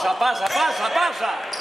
pasa, pasa, pasa, pasa.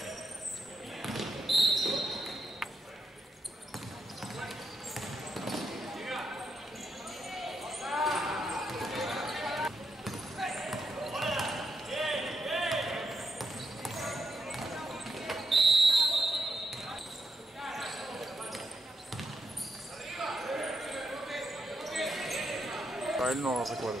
Él no recuerdo.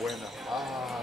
Buena. Ah.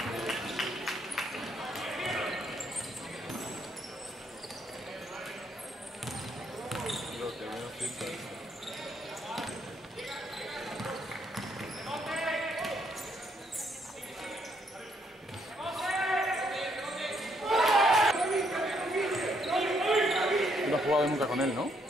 Lo has jugado nunca con él, ¿no?